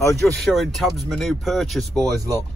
I was just showing Tabs my new purchase, boys, look.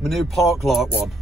My new park light one.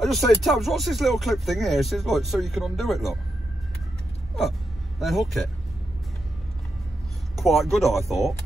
I just said, Tabs, what's this little clip thing here? It says, look, so you can undo it, look. Look, then hook it. Quite good, I thought.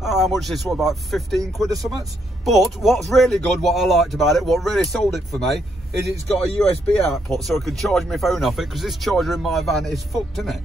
Oh, how much is this? What, about 15 quid or something? But what's really good, what I liked about it, what really sold it for me, is it's got a USB output so I can charge my phone off it because this charger in my van is fucked, isn't it?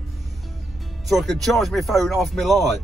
So I can charge my phone off my light.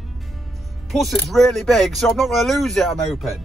Plus it's really big, so I'm not going to lose it, I'm hoping.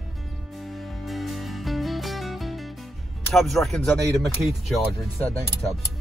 Tabs reckons I need a Makita charger instead, don't you, Tabs?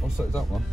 What's that, is that one?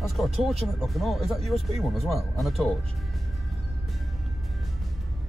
That's got a torch in it, look, and all. Is that USB one as well? And a torch?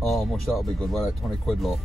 Oh, much that'll be good, well, at 20 quid, look.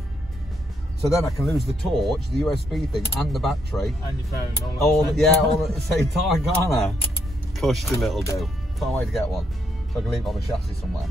So then I can lose the torch, the USB thing, and the battery. And your phone, all, All, yeah, all at the same time, can't I? Cushed a little do. Can't wait to get one. So I can leave it on the chassis somewhere.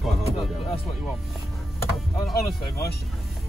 Quite hard That- That's what you want. Hon- Honestly, Mosh,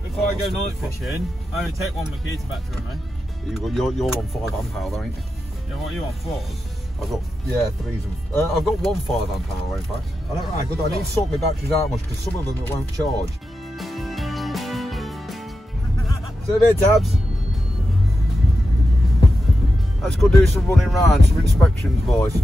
if Oh, I go stick night the fishing, I only take one Makita battery with me. You got, you're, you're on 5 amp hour, though, ain't you? Yeah, what are you on, fours? I've got, yeah, threes and, uh, I've got one 5 amp hour, in fact. I don't know how good, I need to sort my batteries out much because some of them it won't charge. See you there, Tabs. Let's go do some running round, some inspections, boys.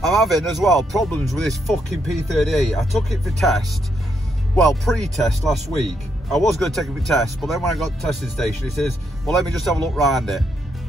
I'm having as well problems with this fucking P38. I took it for test, well, pre-test last week. I was going to take it for test, but then when I got to the testing station, he says, well, let me just have a look round it.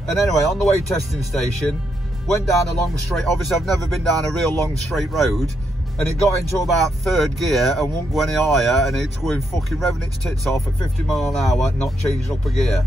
And anyway, on the way to testing station, went down a long straight, obviously I've never been down a real long straight road, and it got into about third gear and won't go any higher, and it's going fucking revving its tits off at 50 mile an hour, not changing up a gear.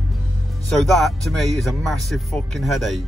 So that, to me, is a massive fucking headache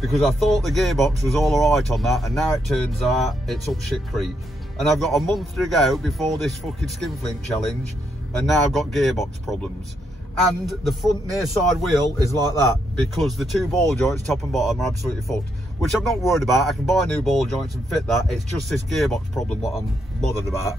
because I thought the gearbox was all alright on that and now it turns out it's up shit creek. And I've got a month to go before this fucking skinflint challenge and now I've got gearbox problems. And the front near side wheel is like that because the two ball joints, top and bottom, are absolutely fucked. Which I'm not worried about. I can buy new ball joints and fit that. It's just this gearbox problem what I'm bothered about.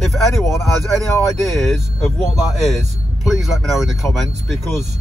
If anyone has any ideas of what that is, please let me know in the comments because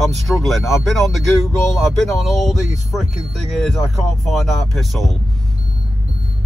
I'm struggling. I've been on the Google, I've been on all these freaking thingies, I can't find out piss all.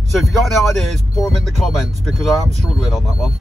So if you've got any ideas, put them in the comments because I am struggling on that one.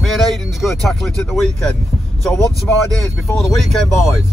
Me and Aiden's going to tackle it at the weekend. So I want some ideas before the weekend, boys.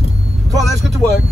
Come on, let's get to work.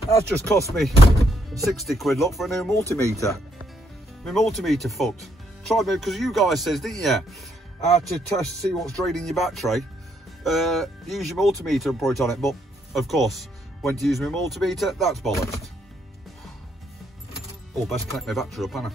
That's just cost me 60 quid, look, for a new multimeter. My multimeter fucked. Tried because you guys says, didn't you? To test, see what's draining your battery. Uh, use your multimeter and put it on it. But, of course, went to use my multimeter, that's bollocks. Oh, best connect my battery up, Hannah.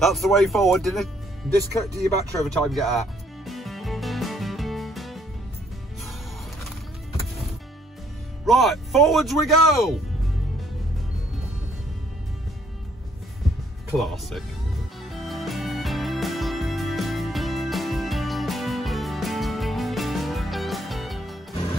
That's the way forward, didn't it? Disconnect your battery every time you get out. Right, forwards we go. Classic.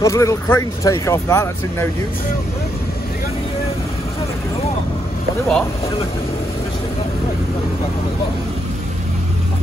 Got a little crane to take off now, that's in no use. Got it what?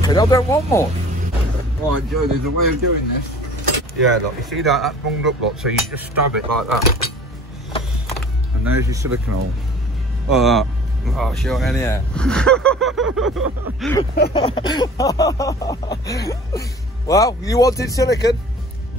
I don't want more. Right, Joe, there's a way of doing this. Yeah, look, you see that? That's bunged up, look, so you just stab it like that. And there's your silicone hole. Like that. Oh, sure, yeah. Well, you wanted silicon.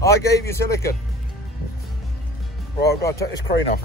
I gave you silicon. Right, I've got to take this crane off.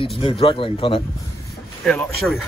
Needs a new drag link on it. Here, look, I'll show you.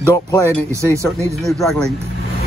Not playing it, you see, so it needs a new drag link.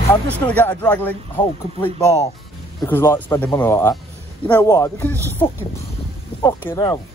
I'm just going to get a drag link whole complete bar because I like spending money like that. You know why? Because it's just fucking, fucking hell.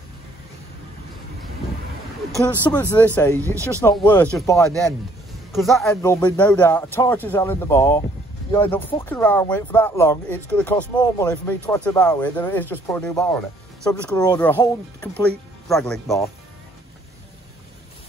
Because someone to this age, it's just not worth just buying the end. Because that end will be no doubt tight as hell in the bar. You'll end up fucking around with it for that long. It's going to cost more money for me to twat about with than it is just put a new bar on it. So I'm just going to order a whole complete drag link bar.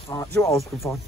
Alright, see what else we can find.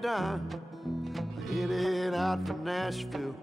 Dime. Headed out for Nashville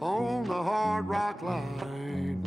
on the Hard Rock Line.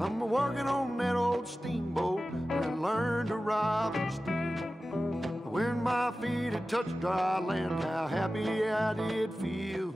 I'm working on that old steamboat and learned to rob and steal. When my feet had touched dry land, how happy I did feel.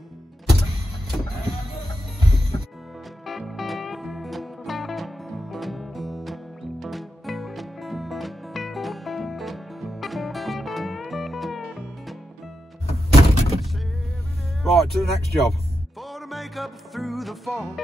Right, to the next job. For to make up through the fall,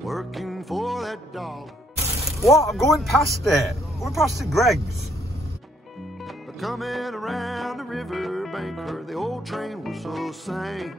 working for that dollar. What? I'm going past it. Going past the Greggs. Coming around the river bank where the old train was so sane.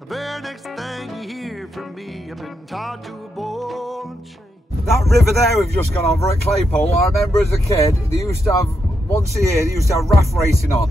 The very next thing you hear from me, I've been tied to a ball and chain. That river there we've just gone over at Claypole, I remember as a kid, they used to have, once a year, they used to have raft racing on,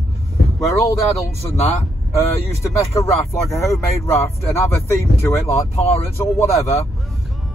where all the adults and that uh, used to make a raft, like a homemade raft, and have a theme to it, like pirates or whatever,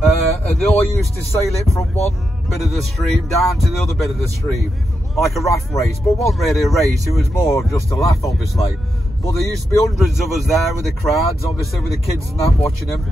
uh, and they all used to sail it from one bit of the stream down to the other bit of the stream, like a raft race, but it wasn't really a race, it was more of just a laugh, obviously. But there used to be hundreds of us there with the crowds, obviously with the kids and that watching them.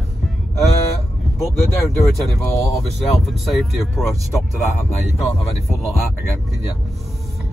Uh, but they don't do it anymore. Obviously, health and safety have put a stop to that, haven't they? You can't have any fun like that again, can you?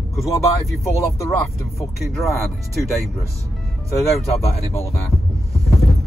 Because what about if you fall off the raft and fucking drown? It's too dangerous. So they don't have that anymore now.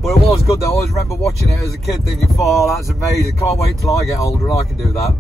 But it was good though. I always remember watching it as a kid thinking, oh, that's amazing. Can't wait till I get older and I can do that.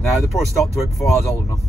No, they probably stopped to it before I was old enough.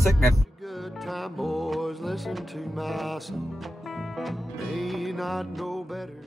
Sickening. Good time, boys, listen to my song. May not know better.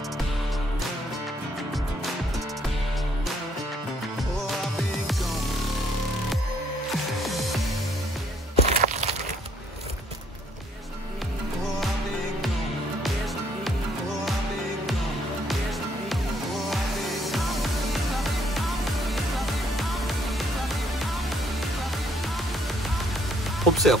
Pub.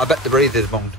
I bet the breather's moaned.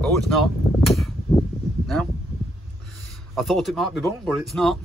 Oh, it's not. No. I thought it might be bung, but it's not.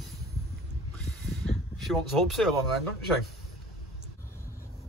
She wants a hub seal on then, doesn't she?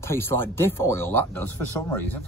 Tastes like diff oil, that does, for some reason.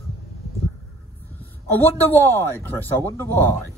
I wonder why, Chris, I wonder why.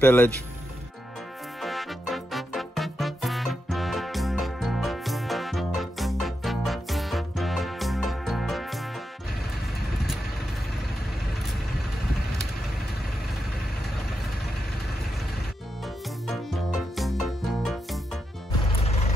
Spillage.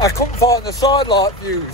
I couldn't find the side light views.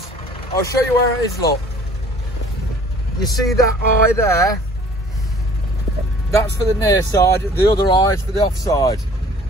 I'll show you where it is, look. You see that eye there? That's for the near side, the other eye is for the offside.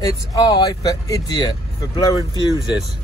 It's I for idiot, for blowing fuses.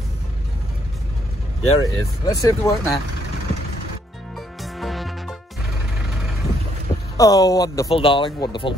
There it is. Let's see if they work now. Oh, wonderful, darling, wonderful.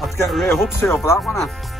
have to get a rear hook seal for that one, eh?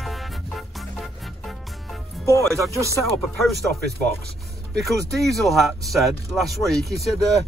Boys, I've just set up a post office box because Diesel Hat said last week, he said, uh,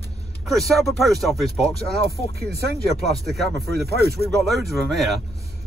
Chris, set up a post office box and I'll fucking send you a plastic hammer through the post. We've got loads of them here.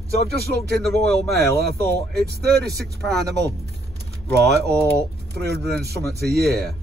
So I've just looked in the Royal Mail and I thought it's £36 a month, right? Or 300 and something a year.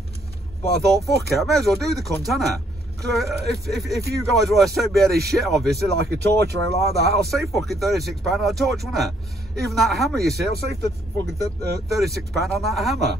But I thought, fuck it, I may as well do the cunt, if, if, if you guys want to send me any shit, obviously, like a torch or like that, I'll save fucking £36 on a torch, won't I? Even that hammer, you see, I'll save the fucking th uh, £36 on that hammer.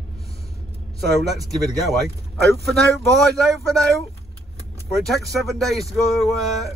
So let's give it a go, eh? Out for now, boys, out for now. But it takes seven days to go uh,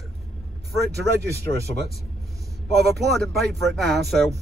for it to register or something. But I've applied and paid for it now, so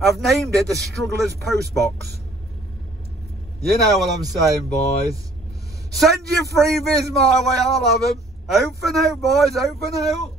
I've named it the Strugglers Post Box. You know what I'm saying, boys. Send your freebies my way, I'll have them. Out for now, boys, out now.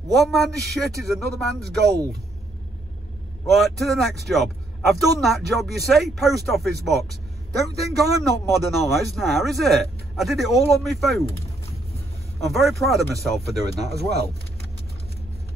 One man's shit is another man's gold. Right, to the next job. I've done that job, you see, post office box. Don't think I'm not modernised now, is it? I did it all on my phone. I'm very proud of myself for doing that as well.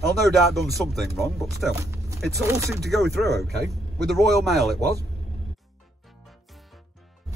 I'll no doubt done something wrong, but still. It's all seemed to go through okay. With the Royal Mail it was.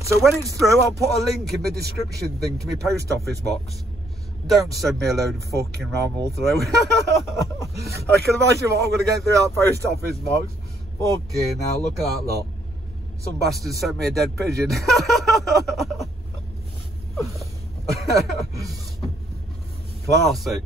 So when it's through, I'll put a link in the description thing to my post office box. Don't send me a load of fucking ramble through. I can imagine what I'm going to get through that post office box. Fucking now, look at that lot. Some bastard sent me a dead pigeon. Classic.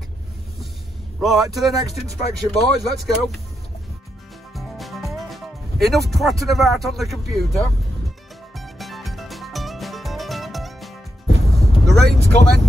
Right, to the next inspection, boys. Let's go. Enough twatting about on the computer. The rain's coming.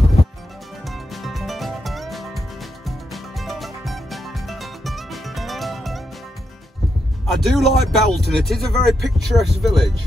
I do like Belton. It is a very picturesque village.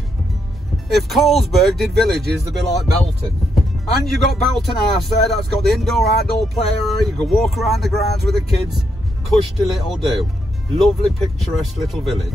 If Carlsberg did villages, they'd be like Belton. And you've got Belton House there, that's got the indoor-outdoor play area. You can walk around the grounds with the kids. Cush till it'll do. Lovely, picturesque little village.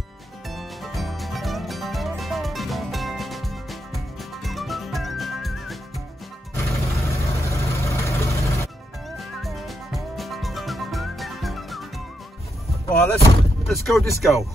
Right, let's let's go disco.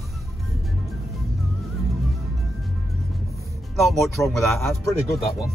Not much wrong with that. That's pretty good that one.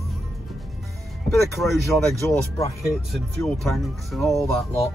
Bit of corrosion on exhaust brackets and fuel tanks and all that lot.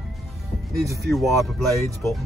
Needs a few wiper blades, but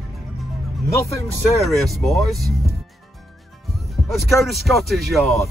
nothing serious, boys. Let's go to Scottish Yard.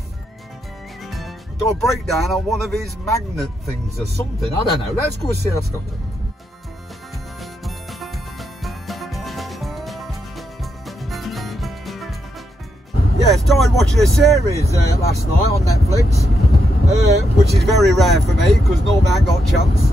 Got a breakdown on one of his magnet things or something. I don't know. Let's go see how Scottish. Yeah, I started watching a series uh, last night on Netflix, uh, which is very rare for me because normally I got a chance.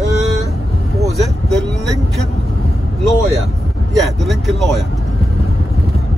Uh, what was it? The Lincoln Lawyer. Yeah, the Lincoln Lawyer.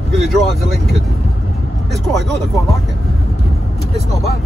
Because he drives a Lincoln. It's quite good, I quite like it. It's not bad.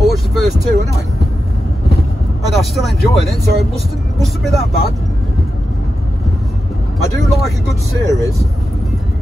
I watched the first two anyway. And I'm still enjoying it, so it mustn't, mustn't be that bad. I do like a good series.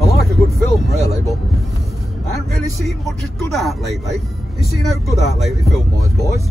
I like a good film really, but I haven't really seen much good art lately. You seen how good art lately film-wise, boys?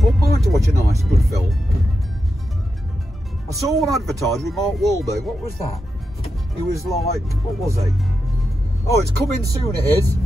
Wouldn't mind to watch a nice, good film. I saw one advertised with Mark Wahlberg. What was that? He was like, what was he? Oh, it's coming soon, it is.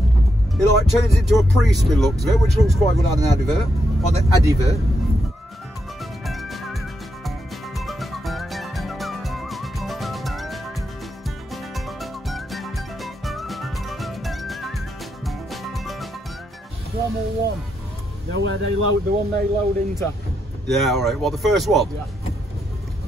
He like turns into a priest with looks of it, which looks quite good on an advert. On the advert. Cromwell one. You know where they load, the one they load into. Yeah, all right. Well, the first one. Yeah.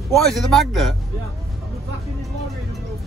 Why is it the magnet? Yeah. I'm back in his lorry and we'll.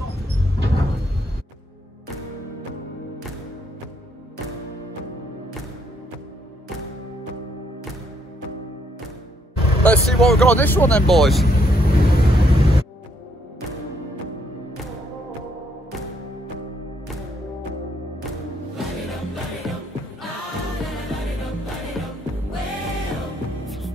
Let's see what we've got on this one then, boys.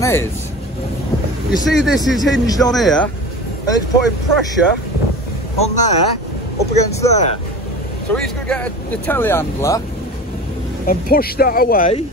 Plan is, you see this is hinged on here, and it's putting pressure on there, up against there. So he's going to get a, the telehandler and push that away,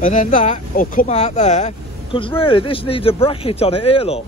and then that will come out there. Because really, this needs a bracket on it here, look.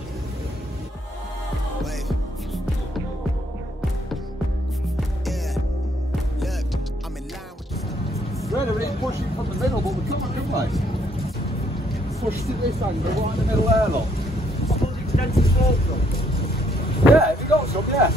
We? Push to this angle, right in the middle there, look. I thought it extended slope though. Yeah, if you got some, yeah.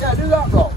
Yeah, do that, bro.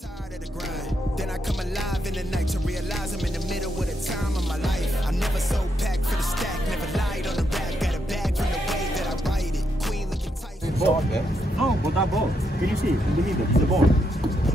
tired of the grind. Then I come alive in the night to realize I'm in the middle of the time of my life. I'm never so packed for the stack, never lied on the rap. Got a bag from the way that I write it. Queen looking tight. Inside it. No, but that ball. Can you see in the middle? It's the ball.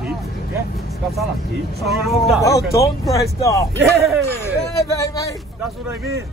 Feet. Yeah, that's feet. So you Oh, well can- done, Christoph. Yeah! Yeah, mate, mate. That's what I mean.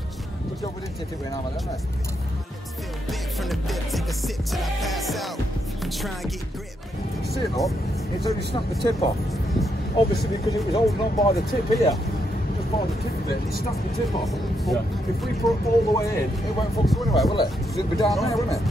Good job we didn't tip it with an hammer, didn't we? Feel big from the dip, take a sip till I pass out. Try and get grip. Sit up, it's only snapped the tip off. Obviously because it was holding on by the tip here. Just by the tip of it, it snapped the tip off. But Yeah. if we put it all the way in, it won't fuck through anyway, will it? it'll be down there, won't it?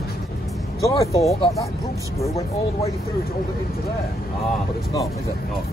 So I thought that that grub screw went all the way through to hold it into there. Ah. But it's not, is it? No.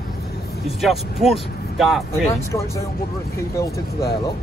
It's just push that And thing. that's got its own Woodruff key built into there, look.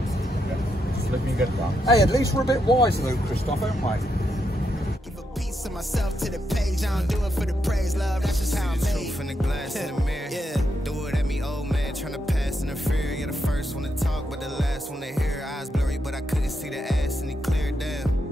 Just let me get that. Hey, at least we're a bit wiser though, Christoph, aren't we? Give a piece of myself to the page. I don't do it for the praise, love. That's just how I'm made. Truth in the glass in the mirror. Yeah. Do it at me, old man, trying to pass in the fear. You're the first one to talk, but the last one to hear. Eyes blurry, but I couldn't see the ass, and he cleared down.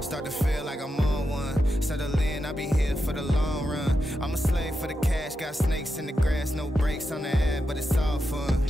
Start to feel like I'm on one. Settle in, I'll be here for the long run. I'm a slave for the cash, got snakes in the grass, no brakes on the ad, but it's all fun.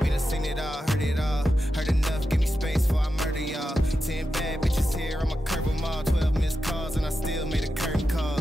We done seen it all, heard it all. Heard enough, give me space before I murder y'all. Ten bad bitches here, I'ma curve them all. Twelve missed calls, and I still made a curtain call.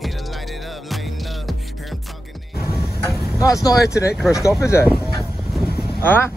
Here to light it up, lighten up. Hear him talking. That's not hitting it, Christoph, is it? Huh?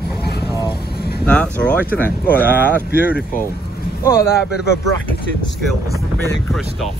No. That's alright, isn't it? Look at that, that's beautiful. At that bit of a bracketing skill from me and Christoph.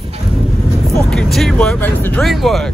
Fucking teamwork makes the dream work.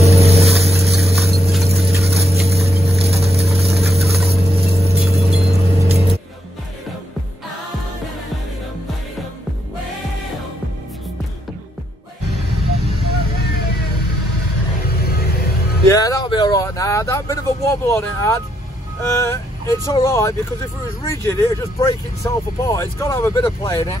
Yeah, that'll be alright now. That bit of a wobble on it had. Uh, it's alright because if it was rigid, it would just break itself apart. It's got to have a bit of play in it.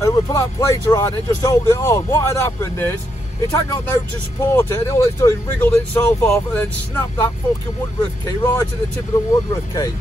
And we put that plate around it, just hold it on. What had happened is, it had got no to support it, and all it's done is wriggled itself off and then snapped that fucking Woodruff key right to the tip of the Woodruff key.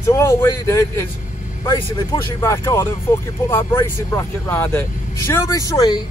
So all we did is basically push it back on and fucking put that bracing bracket round it. She'll be sweet.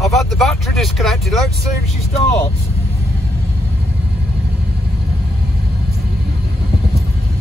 I've had the battery disconnected. Let's see if she starts.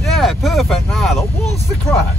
Yeah, perfect now. Look, what's the crack?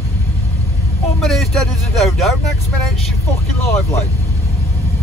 One minute it's dead as a dodo, next minute she's fucking lively.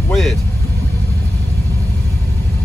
Weird.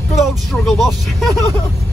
Good old struggle, boss.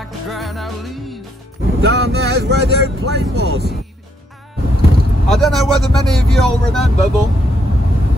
like a dried out leaf. Down there's where the old plane was. I don't know whether many of you all remember, but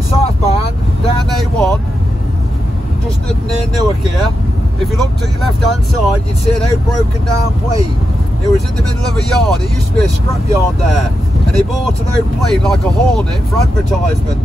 southbound down A1, just near Newark here, if you look to your left hand side, you'd see an old broken down plane. It was in the middle of a yard. It used to be a scrap yard there. And he bought an old plane like a Hornet for advertisement.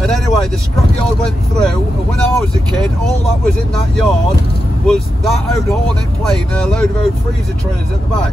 And anyway, the scrap yard went through. And when I was a kid, all that was in that yard was that old Hornet plane and a load of old freezer trailers at the back.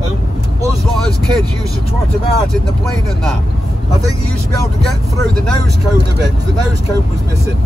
And us lot as kids used to trot about in the plane and that. I think you used to be able to get through the nose cone of it because the nose cone was missing.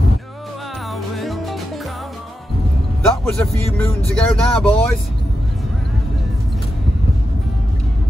That was a few moons ago now, boys.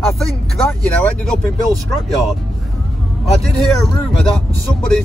I think that, you know, ended up in Bill's scrapyard. I did hear a rumour that somebody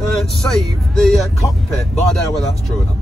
uh, saved the uh, cockpit, but I don't know whether that's true or not.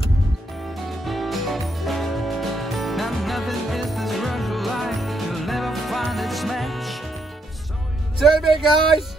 You bit, guys.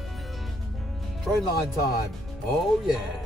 Train line time. Oh, yeah.